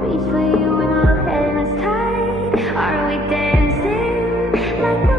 Reach for you my tied. Are we dancing like